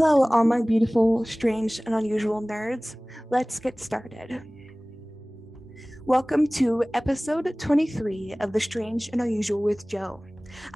Hello, all my beautiful, strange, and unusual nerds. Let's get started. Welcome to episode 23 of The Strange and Unusual with Joe.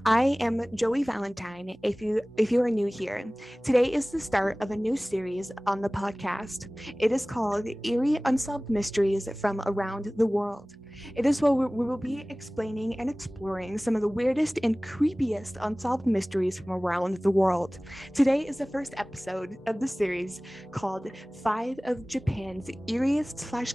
I am Joey Valentine. If you if you are new here, today is the start of a new series on the podcast. It is called Eerie Unsolved Mysteries from Around the World. It is where we will be explaining and exploring some of the weirdest and creepiest unsolved mysteries from around the world. Today is the first episode of the series called Five of Japan's Eeriest slash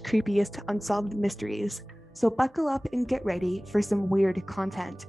Creepiest Unsolved Mysteries. So buckle up and get ready for some weird content.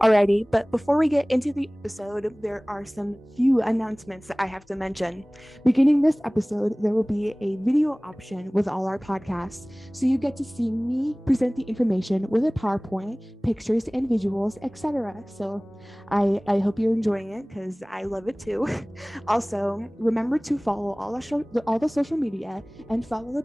Alrighty, but before we get into the episode, there are some few announcements that I have to mention. Beginning this episode, there will be a video option with all our podcasts, so you get to see me present the information with a PowerPoint, pictures and visuals, etc. So I, I hope you're enjoying it because I love it too. also, remember to follow all the, all the social media and follow the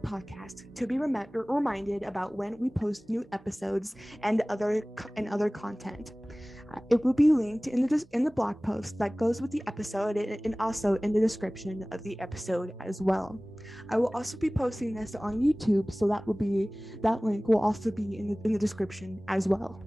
podcast to be rem- reminded about when we post new episodes and other and other content. It will be linked in the in the blog post that goes with the episode and also in the description of the episode as well. I will also be posting this on YouTube, so that will be that link will also be in the, in the description as well.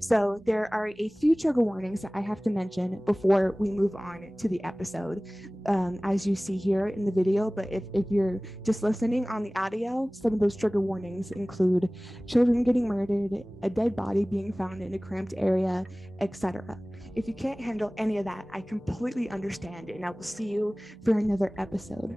So there are a few trigger warnings that I have to mention before we move on to the episode, um, as you see here in the video. But if, if you're just listening on the audio, some of those trigger warnings include children getting murdered, a dead body being found in a cramped area, etc. If you can't handle any of that, I completely understand, and I will see you for another episode.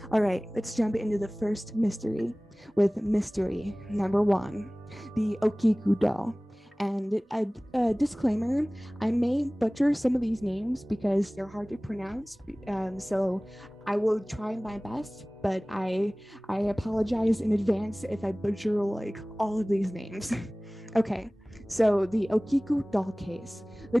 All right, let's jump into the first mystery with mystery number one the Okiku doll. And a, a, disclaimer I may butcher some of these names because they're hard to pronounce. Um, so I will try my best, but I I apologize in advance if I butcher like all of these names. okay, so the Okiku doll case. The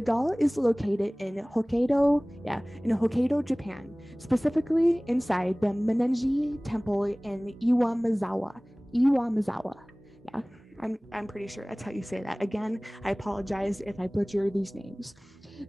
doll is located in Hokkaido, yeah, in Hokkaido, Japan, specifically inside the Menenji Temple in Iwamizawa. Iwamizawa, yeah. I'm, I'm pretty sure that's how you say that. Again, I apologize if I butcher these names.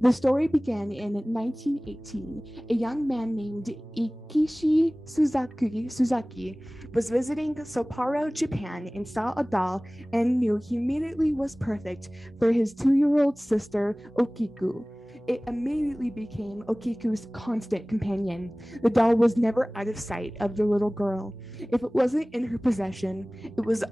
The story began in 1918. A young man named Ikishi Suzaki, Suzaki was visiting Sapporo, Japan, and saw a doll and knew he immediately was perfect for his two year old sister, Okiku it immediately became Okiku's constant companion. The doll was never out of sight of the little girl. If it wasn't in her possession, it was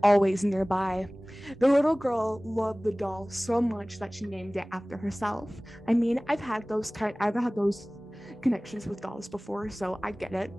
always nearby. The little girl loved the doll so much that she named it after herself. I mean, I've had those kind I've had those connections with dolls before, so I get it.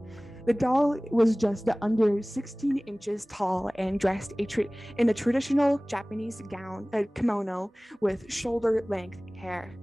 The doll was just under 16 inches tall and dressed a tra- in a traditional Japanese gown, a kimono, with shoulder length hair.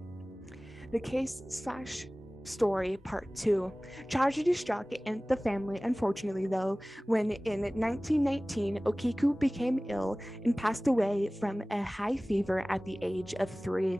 The case slash story part two. Tragedy struck the family, unfortunately, though, when in 1919 Okiku became ill and passed away from a high fever at the age of three.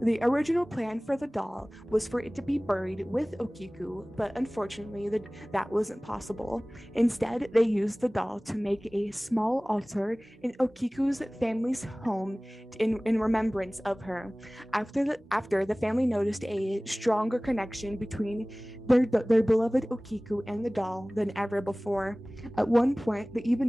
The original plan for the doll was for it to be buried with Okiku, but unfortunately, the, that wasn't possible. Instead, they used the doll to make a small altar in Okiku's family's home in, in remembrance of her. After the, after the family noticed a stronger connection between their, their beloved Okiku and the doll than ever before. At one point, they even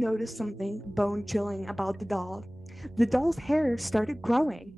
noticed something bone chilling about the doll. The doll's hair started growing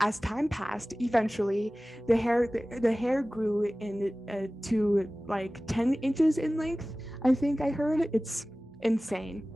as time passed, eventually the hair the, the hair grew in uh, to like 10 inches in length. I think I heard it's insane.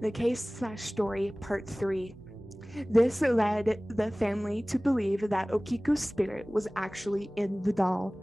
The case slash story part three. This led the family to believe that Okiku's spirit was actually in the doll.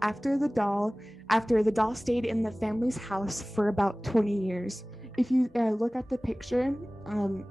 After the doll, after the doll stayed in the family's house for about 20 years. If you uh, look at the picture, um,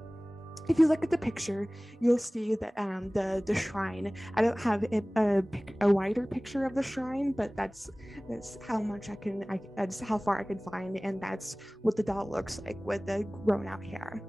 if you look at the picture, you'll see that um, the the shrine. I don't have a, a, a, wider picture of the shrine, but that's that's how much I can. I, that's how far I can find, and that's what the doll looks like with the grown out hair.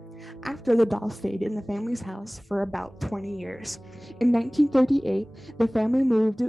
After the doll stayed in the family's house for about 20 years, in 1938, the family moved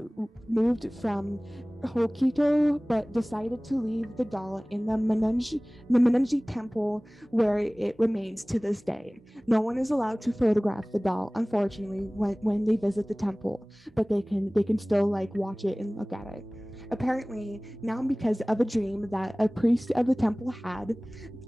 moved from Hokkito, but decided to leave the doll in the Menagerie, the Menagerie Temple, where it remains to this day. No one is allowed to photograph the doll, unfortunately, when, when they visit the temple, but they can they can still like watch it and look at it. Apparently, now because of a dream that a priest of the temple had,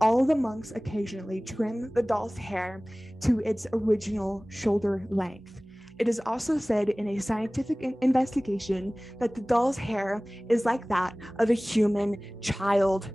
all the monks occasionally trim the doll's hair to its original shoulder length. It is also said in a scientific investigation that the doll's hair is like that of a human child.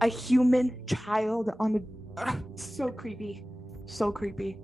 A human child on the. So creepy. So creepy.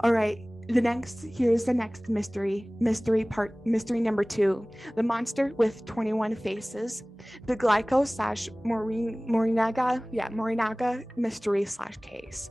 All right, the next here's the next mystery mystery part mystery number two the monster with 21 faces the glico slash morinaga yeah morinaga mystery slash case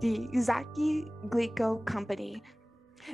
the izaki glico company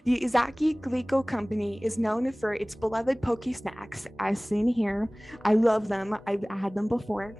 the Izaki Glico Company is known for its beloved Pocky snacks, as seen here. I love them. I've had them before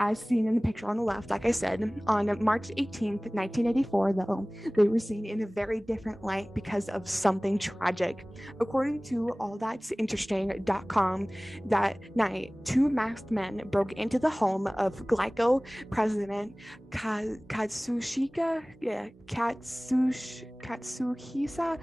as seen in the picture on the left, like I said, on March 18th, 1984, though, they were seen in a very different light because of something tragic. According to allthat'sinteresting.com, that night, two masked men broke into the home of Glico president Katsushika, yeah, Katsush, Katsuhisa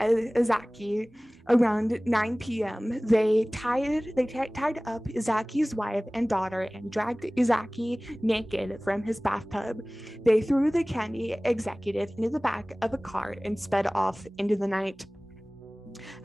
Uh, Izaki around 9 p.m. They tied they t- tied up Izaki's wife and daughter and dragged Izaki naked from his bathtub. They threw the candy executive into the back of a car and sped off into the night.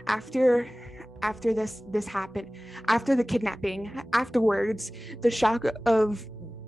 After after this this happened, after the kidnapping, afterwards, the shock of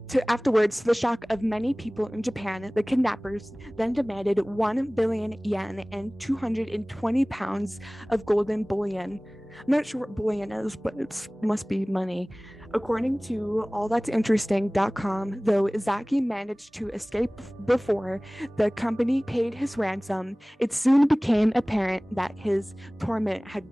to afterwards, to the shock of many people in Japan, the kidnappers then demanded 1 billion yen and 220 pounds of golden bullion. I'm not sure what bullion is, but it must be money. According to allthat'sinteresting.com, though Izaki managed to escape before the company paid his ransom, it soon became apparent that his torment had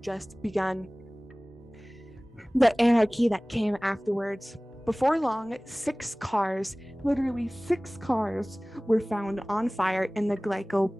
just begun. The anarchy that came afterwards before long, six cars, literally six cars, were found on fire in the Glico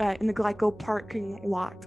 uh, in the Glico parking lot.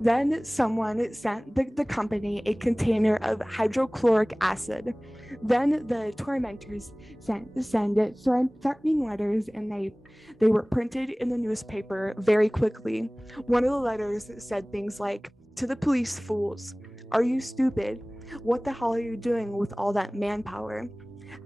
Then someone sent the, the company a container of hydrochloric acid. Then the tormentors sent send it threatening letters, and they they were printed in the newspaper very quickly. One of the letters said things like, "To the police fools, are you stupid? What the hell are you doing with all that manpower?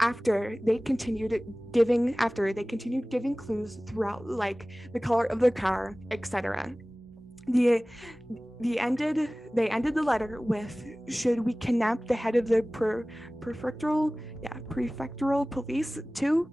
After they continued giving, after they continued giving clues throughout, like the color of the car, etc. The the ended they ended the letter with should we kidnap the head of the pre- prefectural yeah prefectural police too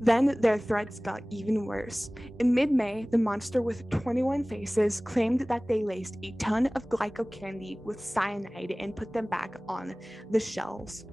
then their threats got even worse. In mid May, the monster with 21 faces claimed that they laced a ton of glico candy with cyanide and put them back on the shelves.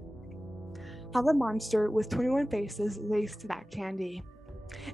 How the monster with 21 faces laced that candy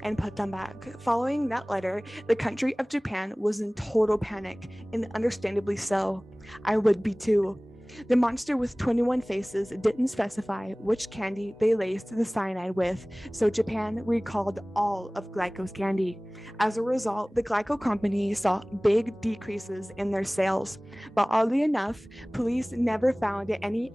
and put them back. Following that letter, the country of Japan was in total panic, and understandably so. I would be too. The monster with 21 faces didn't specify which candy they laced the cyanide with, so Japan recalled all of Glico's candy. As a result, the Glyco company saw big decreases in their sales. But oddly enough, police never found any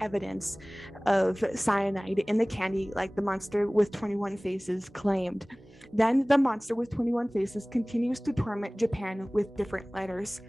evidence of cyanide in the candy like the monster with 21 faces claimed. Then the monster with 21 faces continues to torment Japan with different letters.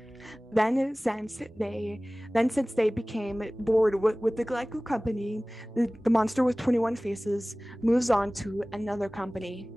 Then since they then since they became bored with, with the Glico company, the, the monster with 21 faces moves on to another company.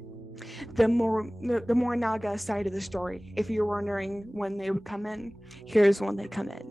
The more the, the Morinaga side of the story. If you're wondering when they would come in, here's when they come in.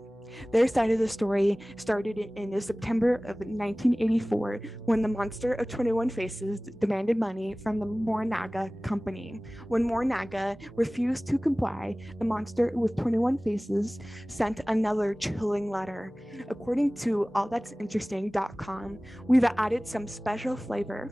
Their side of the story started in September of 1984 when the monster of 21 Faces demanded money from the Morinaga company. When Morinaga refused to comply, the monster with 21 Faces sent another chilling letter. According to allthat'sinteresting.com, we've added some special flavor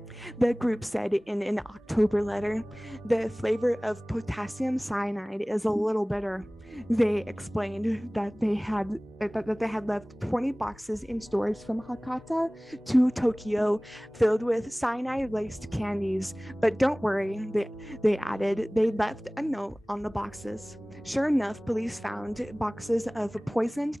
The group said in an October letter, the flavor of potassium cyanide is a little bitter. They explained that they had that, they had left 20 boxes in stores from Hakata to Tokyo filled with cyanide-laced candies. But don't worry, they, they added, they left a note on the boxes. Sure enough, police found boxes of poisoned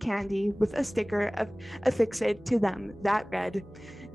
candy with a sticker affixed to them that read,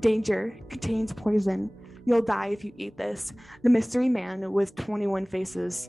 Danger contains poison. You'll die if you eat this. The mystery man with 21 faces.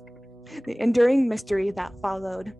The enduring mystery that followed.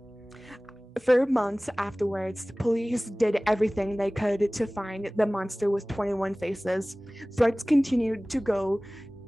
For months afterwards, police did everything they could to find the monster with 21 faces. Threats continued to go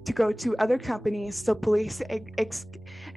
to go to other companies, so police ex-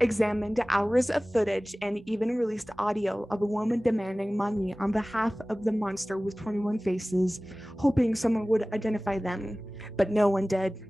examined hours of footage and even released audio of a woman demanding money on behalf of the monster with 21 faces, hoping someone would identify them, but no one did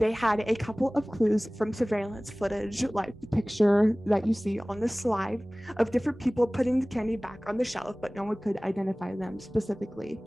they had a couple of clues from surveillance footage, like the picture that you see on the slide of different people putting the candy back on the shelf, but no one could identify them specifically.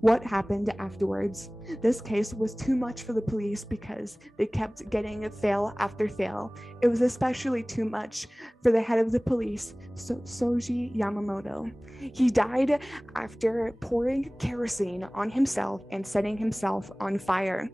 What happened afterwards? This case was too much for the police because they kept getting fail after fail. It was especially too much for the head of the police, so- Soji Yamamoto. He died after pouring kerosene on himself and setting himself on fire.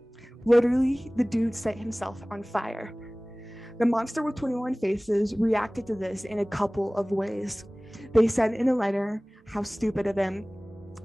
Literally, the dude set himself on fire. The monster with 21 faces reacted to this in a couple of ways. They said in a letter how stupid of him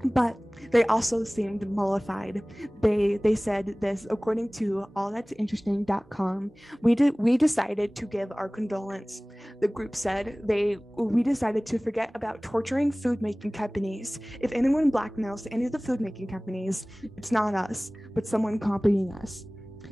but they also seemed mollified. They they said this according to allthat'sinteresting.com. We did we decided to give our condolence. The group said they we decided to forget about torturing food making companies. If anyone blackmails any of the food making companies, it's not us, but someone copying us.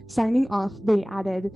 Signing off, they added,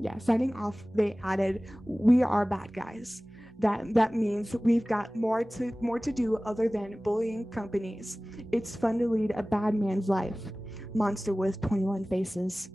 yeah, signing off, they added, we are bad guys that that means we've got more to more to do other than bullying companies. It's fun to lead a bad man's life. Monster with 21 faces.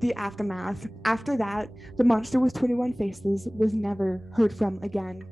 The aftermath. After that, the monster with 21 faces was never heard from again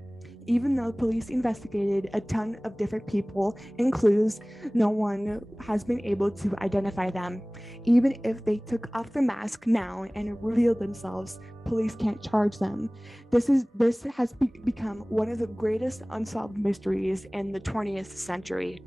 even though police investigated a ton of different people and clues, no one has been able to identify them. Even if they took off their mask now and revealed themselves, police can't charge them. This is this has be- become one of the greatest unsolved mysteries in the 20th century.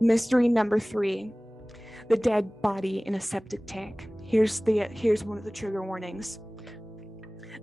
Mystery number 3. The dead body in a septic tank. Here's the here's one of the trigger warnings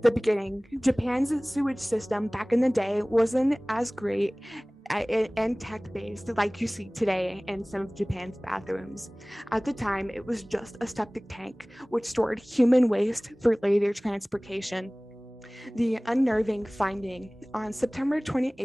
the beginning. Japan's sewage system back in the day wasn't as great and tech based like you see today in some of Japan's bathrooms. At the time, it was just a septic tank which stored human waste for later transportation. The unnerving finding on September 28,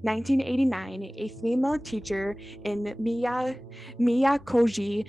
1989, a female teacher in Miya, Miyakoji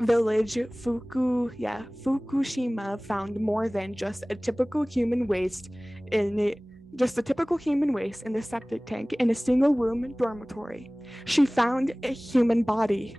village Fuku, yeah, Fukushima found more than just a typical human waste in it, just a typical human waste in the septic tank in a single room dormitory. She found a human body.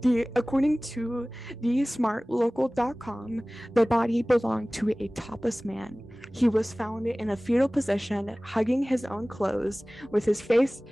The according to the smartlocal.com, the body belonged to a topless man. He was found in a fetal position, hugging his own clothes, with his face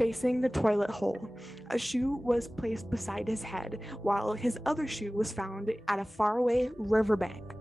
facing the toilet hole. A shoe was placed beside his head, while his other shoe was found at a faraway riverbank.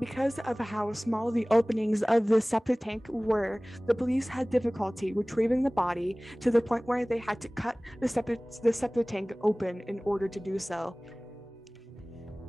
Because of how small the openings of the septic tank were, the police had difficulty retrieving the body to the point where they had to cut the septic, the septic tank open in order to do so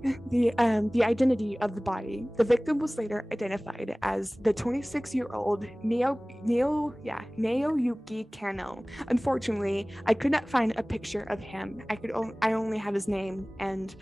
the um, the identity of the body. The victim was later identified as the 26-year-old Neo Neo yeah Naoyuki Kano. Unfortunately, I could not find a picture of him. I could I only have his name and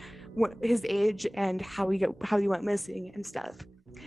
his age and how he got, how he went missing and stuff.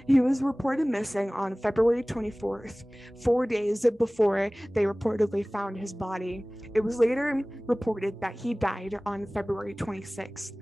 He was reported missing on February 24th, four days before they reportedly found his body. It was later reported that he died on February 26th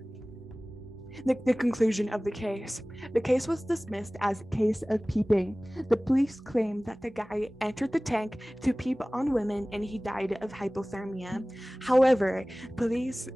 the, the conclusion of the case. The case was dismissed as a case of peeping. The police claimed that the guy entered the tank to peep on women and he died of hypothermia. However, police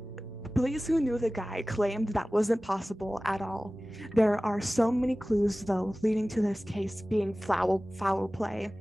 Police who knew the guy claimed that wasn't possible at all. There are so many clues, though, leading to this case being foul, foul play.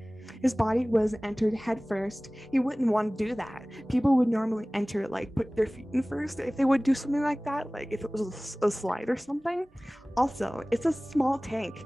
His body was entered head first. He wouldn't want to do that. People would normally enter, like, put their feet in first if they would do something like that, like if it was a, slide or something. Also, it's a small tank,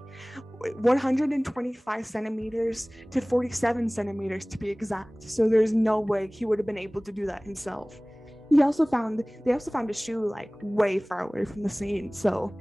125 centimeters to 47 centimeters to be exact. So there's no way he would have been able to do that himself. He also found they also found a shoe like way far away from the scene. So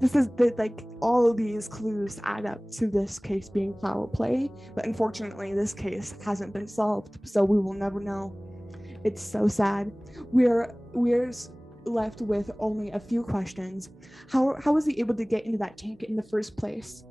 this is the, like all of these clues add up to this case being foul play but unfortunately this case hasn't been solved so we will never know. It's so sad. We're we're left with only a few questions. How how was he able to get into that tank in the first place?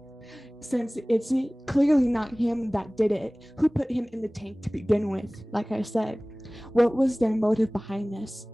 Since it's clearly not him that did it who put him in the tank to begin with like i said? What was their motive behind this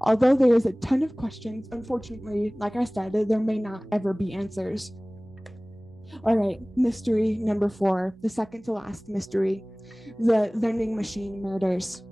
Although there is a ton of questions, unfortunately, like I said, there may not ever be answers. All right, mystery number four, the second to last mystery the vending machine murders.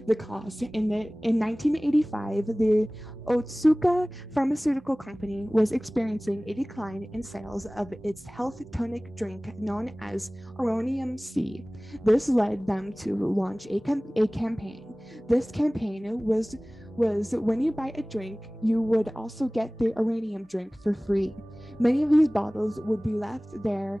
The cause in the in 1985, the Otsuka Pharmaceutical Company was experiencing a decline in sales of its health tonic drink known as Oronamin C. This led them to launch a, a campaign. This campaign was was when you buy a drink, you would also get the uranium drink for free. Many of these bottles would be left there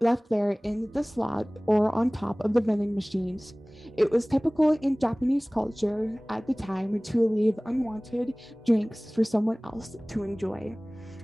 left there in the slot or on top of the vending machines. It was typical in Japanese culture at the time to leave unwanted drinks for someone else to enjoy.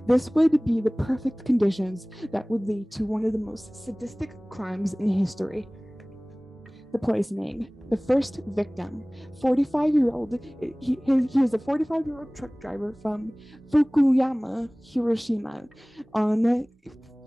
This would be the perfect conditions that would lead to one of the most sadistic crimes in history the poisoning. The first victim, 45 year old, he, he is a 45 year old truck driver from Fukuyama, Hiroshima. On,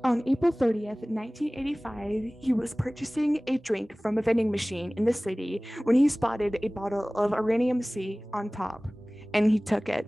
on April 30th, 1985, he was purchasing a drink from a vending machine in the city when he spotted a bottle of Oronamin C on top, and he took it.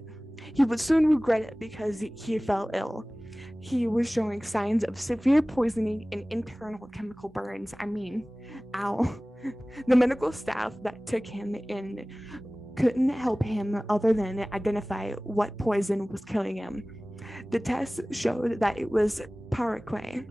He would soon regret it because he fell ill he was showing signs of severe poisoning and internal chemical burns. I mean, ow. The medical staff that took him in couldn't help him other than identify what poison was killing him. The tests showed that it was paraquat,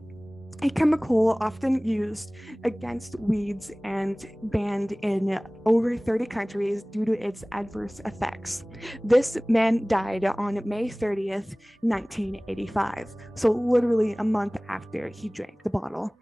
a chemical often used against weeds and banned in over 30 countries due to its adverse effects. This man died on May 30th, 1985, so literally a month after he drank the bottle.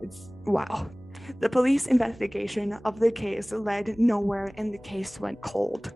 It's wow. The police investigation of the case led nowhere and the case went cold.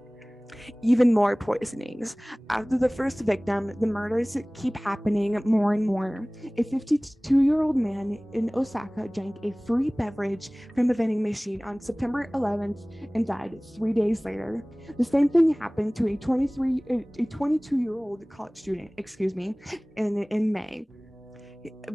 Even more poisonings. After the first victim, the murders keep happening more and more. A 52 year old man in Osaka drank a free beverage from a vending machine on September 11th and died three days later. The same thing happened to a 23, a 22 year old college student, excuse me, in, in May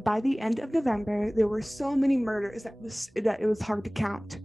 by the end of November, there were so many murders that was that it was hard to count.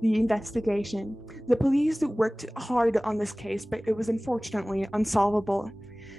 The investigation. The police worked hard on this case, but it was unfortunately unsolvable.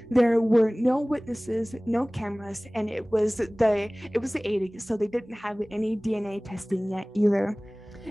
There were no witnesses, no cameras, and it was the it was the 80s, so they didn't have any DNA testing yet either.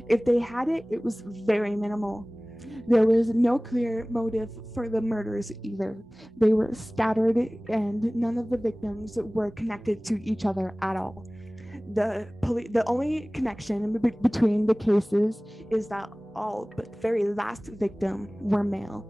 If they had it, it was very minimal. There was no clear motive for the murders either. They were scattered, and none of the victims were connected to each other at all. The, poli- the only connection be- between the cases is that all but the very last victim were male.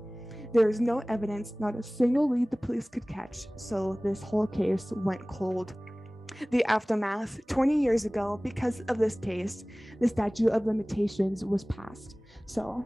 There is no evidence, not a single lead the police could catch, so this whole case went cold. The aftermath 20 years ago, because of this case, the statute of limitations was passed. So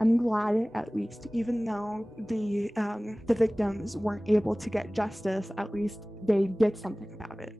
I'm glad at least, even though the um, the victims weren't able to get justice, at least they did something about it.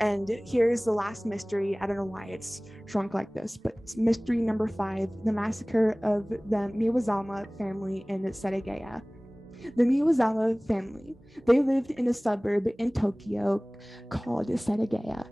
And here's the last mystery. I don't know why it's shrunk like this, but mystery number five: the massacre of the Miyazawa family in Setagaya. The Miyazawa family, they lived in a suburb in Tokyo called Setagaya,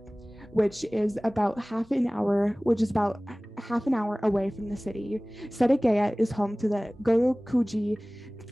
which is about half an hour, which is about half an hour away from the city. Setagaya is home to the Gotokuji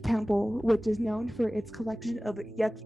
Temple, which is known for its collection of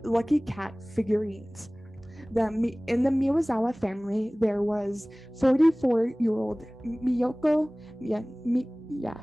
Lucky Cat figurines. The, in the Miyazawa family, there was 44-year-old Miyoko, yeah, Mi, yeah,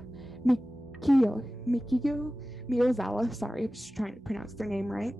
Miyazawa. Sorry, I'm just trying to pronounce their name right.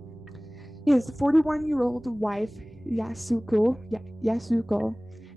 His 41-year-old wife Yasuko, Yasuko,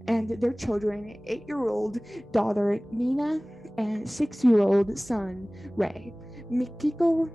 and their children, eight year old daughter Nina and six year old son Ray. Mikiko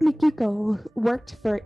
Mikiko worked for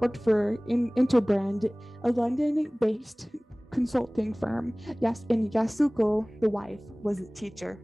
worked for Interbrand, a London-based consulting firm. Yes, and Yasuko, the wife, was a teacher.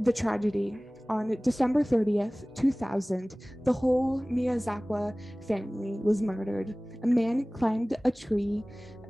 The tragedy. On December 30th, 2000, the whole Miyazawa family was murdered. A man climbed a tree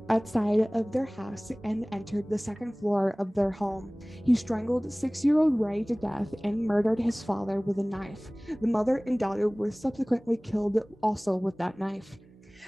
outside of their house and entered the second floor of their home. He strangled six year old Ray to death and murdered his father with a knife. The mother and daughter were subsequently killed also with that knife.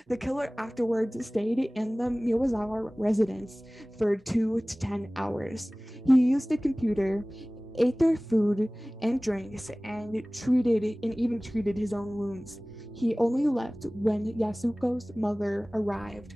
The killer afterwards stayed in the Miyazawa residence for two to 10 hours. He used a computer, ate their food and drinks, and treated and even treated his own wounds. He only left when Yasuko's mother arrived.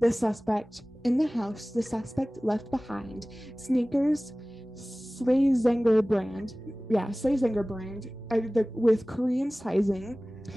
The suspect in the house the suspect left behind sneakers Slazenger brand yeah Slazenger brand uh, the, with korean sizing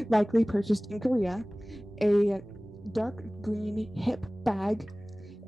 likely purchased in korea a dark green hip bag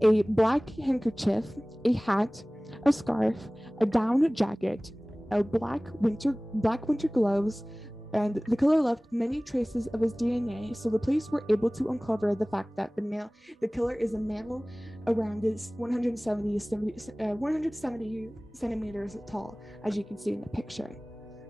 a black handkerchief a hat a scarf a down jacket a black winter black winter gloves and the killer left many traces of his DNA, so the police were able to uncover the fact that the male, the killer is a male around his 170, 70, uh, 170 centimeters tall, as you can see in the picture.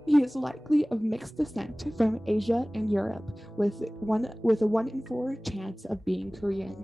He is likely of mixed descent from Asia and Europe, with one with a one in four chance of being Korean.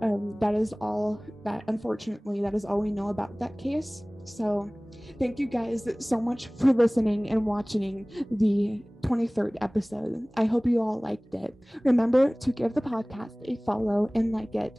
Um, that is all that unfortunately that is all we know about that case. So Thank you guys so much for listening and watching the 23rd episode. I hope you all liked it. Remember to give the podcast a follow and like it.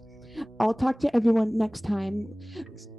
I'll talk to everyone next time.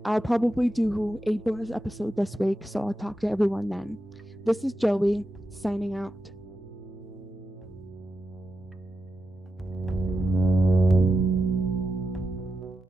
I'll probably do a bonus episode this week, so I'll talk to everyone then. This is Joey signing out.